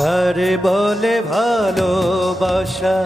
কারে বলে ভালোবাসা,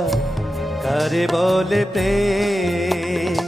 কারে বলে প্রেম?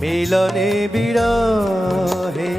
মিলনে বিরহে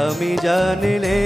আমি জানিলে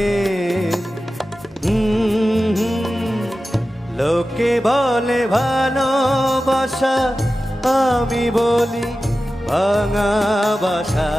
লোকে বলে ভালোবাসা, আমি বলি ভাঙা বাসা।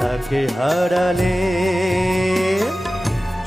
তাকে হারালে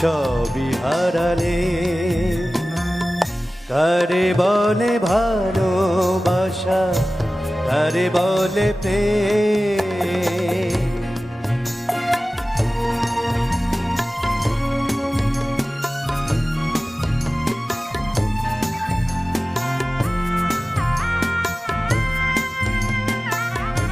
সবই হারালে। কারে বলে ভালোবাসা কারে বলে প্রেম?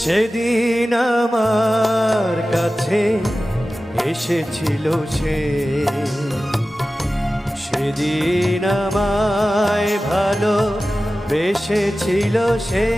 সেদিন আমার কাছে এসেছিল সে। সেদিন আমায় ভালো বেসেছিল সে।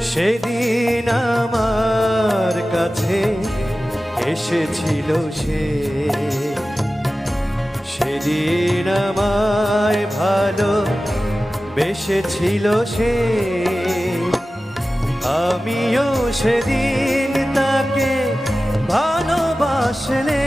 সেদিন আমার কাছে এসেছিল সে। সেদিন আমায় ভালো বেসেছিল সে। আমিও সেদিন তাকে ভালোবাসলে,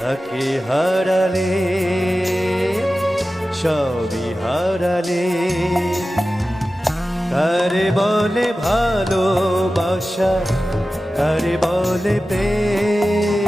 তাকে হারালে, সবই হারালে। কারে বলে ভালোবাসা, কারে বলে প্রেম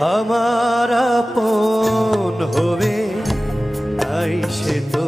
আমার আপন হবে, তাই সে তো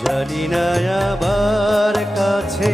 জানি না আবার কাছে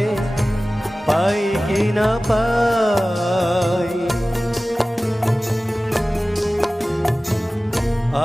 পাই কি না পাই।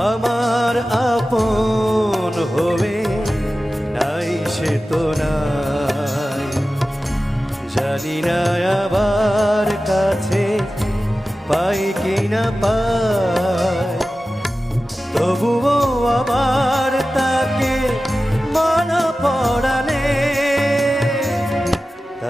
আমার আপন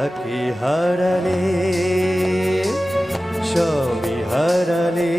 তাকে হারালে? সবই হারালে।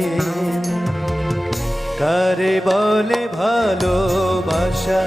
কারে বলে ভালোবাসা,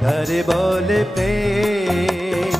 কারে বলে প্রেম?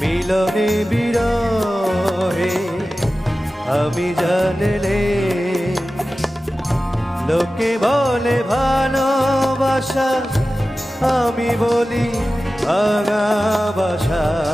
মিলনে বিরহে আমি জানলে। লোকে বলে ভালোবাসা, আমি বলি ভাঙা বাসা।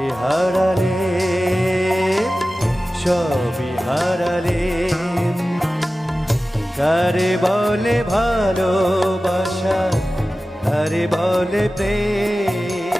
তাকে হারালে, সবই হারালে। কারে বলে ভালোবাসা, কারে বলে প্রেম,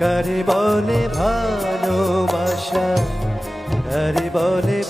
কারে বলে ভালোবাসা, কারে বলে